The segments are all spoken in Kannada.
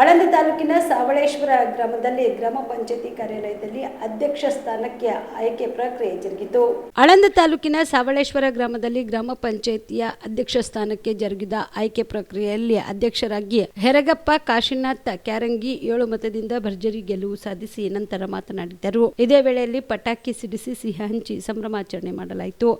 ಆಳಂದ ತಾಲೂಕಿನ ಸಾವಳೇಶ್ವರ ಗ್ರಾಮದಲ್ಲಿ ಗ್ರಾಮ ಪಂಚಾಯತಿ ಕಾರ್ಯಾಲಯದಲ್ಲಿ ಅಧ್ಯಕ್ಷ ಸ್ಥಾನಕ್ಕೆ ಆಯ್ಕೆ ಪ್ರಕ್ರಿಯೆ ಜರುಗಿತು. ಆಳಂದ ತಾಲೂಕಿನ ಸಾವಳೇಶ್ವರ ಗ್ರಾಮದಲ್ಲಿ ಗ್ರಾಮ ಪಂಚಾಯತಿಯ ಅಧ್ಯಕ್ಷ ಸ್ಥಾನಕ್ಕೆ ಜರುಗಿದ ಆಯ್ಕೆ ಪ್ರಕ್ರಿಯೆಯಲ್ಲಿ ಅಧ್ಯಕ್ಷರಾಗಿ ಹೆರಗಪ್ಪ, ಕಾಶಿನಾಥ್, ಕ್ಯಾರಂಗಿ, ಏಳು ಮತದಿಂದ ಭರ್ಜರಿ ಗೆಲುವು ಸಾಧಿಸಿ ನಂತರ ಮಾತನಾಡಿದರು. ಇದೇ ವೇಳೆಯಲ್ಲಿ ಪಟಾಕಿ ಸಿಡಿಸಿ ಸಿಹಿ ಹಂಚಿ ಸಂಭ್ರಮಾಚರಣೆ ಮಾಡಲಾಯಿತು.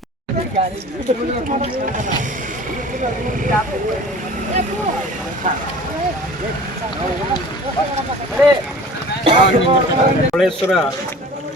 ಹೊಳೇಶ್ವರ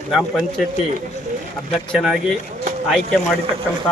ಗ್ರಾಮ ಪಂಚಾಯತಿ ಅಧ್ಯಕ್ಷನಾಗಿ ಆಯ್ಕೆ ಮಾಡಿರ್ತಕ್ಕಂಥ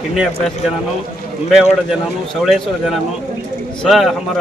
ಕಿಣ್ಣೆ ಅಭ್ಯಾಸ ಜನನು ಅಂಬೇವಾಡ ಜನನು ಸವಳೇಶ್ವರ ಜನನು ಸಹ ಹಮರ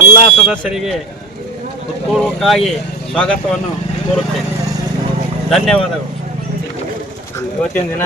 ಎಲ್ಲ ಸದಸ್ಯರಿಗೆ ಹೃತ್ಪೂರ್ವಕವಾಗಿ ಸ್ವಾಗತವನ್ನು ಕೋರುತ್ತೇನೆ. ಧನ್ಯವಾದಗಳು. ಇವತ್ತಿನ ದಿನ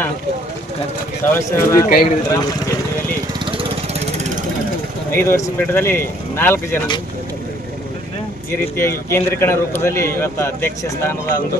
ಸವಳೇಶ್ವರ ಐದು ವರ್ಷ ಪೀಠದಲ್ಲಿ ನಾಲ್ಕು ಜನ. ಈ ರೀತಿಯಾಗಿ ಕೇಂದ್ರೀಕರಣ ರೂಪದಲ್ಲಿ ಇವತ್ತು ಅಧ್ಯಕ್ಷ ಸ್ಥಾನದ ಒಂದು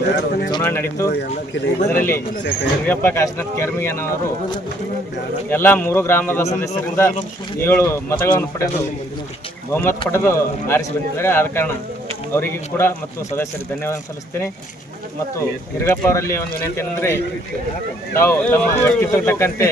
ಚುನಾವಣೆ ನಡೀತು. ಅದರಲ್ಲಿ ದುರ್ಗಪ್ಪ ಕಾಶನಾಥ್ ಕೆರ್ಮಿಯನವರು ಎಲ್ಲ ಮೂರು ಗ್ರಾಮದ ಸದಸ್ಯರಿಂದ ಏಳು ಮತಗಳನ್ನು ಪಡೆದು, ಬಹುಮತ ಪಡೆದು ಆರಿಸಿ ಬಂದಿದ್ದಾರೆ. ಆದ ಕಾರಣ ಅವರಿಗೆ ಕೂಡ ಮತ್ತು ಸದಸ್ಯರಿಗೆ ಧನ್ಯವಾದ ಸಲ್ಲಿಸ್ತೇನೆ. ಮತ್ತು ಹಿರಗಪ್ಪ ಅವರಲ್ಲಿ ಒಂದು ವಿನಂತಿ ಏನಂದ್ರೆ, ತಾವು ತಮ್ಮ ವ್ಯಕ್ತಿತ್ವ ತಕ್ಕಂತೆ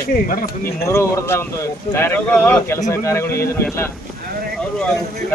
ಈ ಮೂರು ವರ್ಗದ ಒಂದು ಕಾರ್ಯಕ್ರಮಗಳು, ಕೆಲಸ ಕಾರ್ಯಗಳು ಇದನ್ನು ಎಲ್ಲ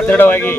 ಅವರಲ್ಲಿ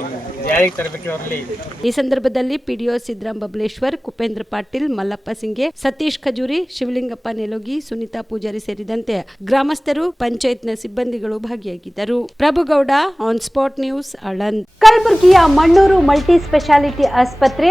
ಈ ಸಂದರ್ಭದಲ್ಲಿ ಪಿಡಿಒ ಸಿದ್ದರಾಮ್ ಬಬಲೇಶ್ವರ್ ಕುಪೇಂದ್ರ ಪಾಟೀಲ್ ಮಲ್ಲಪ್ಪ ಸಿಂಗೆ ಸತೀಶ್ ಖಜೂರಿ ಶಿವಲಿಂಗಪ್ಪ ನೆಲೋಗಿ ಸುನೀತಾ ಪೂಜಾರಿ ಸೇರಿದಂತೆ ಗ್ರಾಮಸ್ಥರು ಪಂಚಾಯತ್ನ ಸಿಬ್ಬಂದಿಗಳು ಭಾಗಿಯಾಗಿದ್ದರು. Prabhugouda on spot news Aland ಕಲಬುರಗಿಯ ಮಣ್ಣೂರು ಮಲ್ಟಿ ಸ್ಪೆಷಾಲಿಟಿ ಆಸ್ಪತ್ರೆ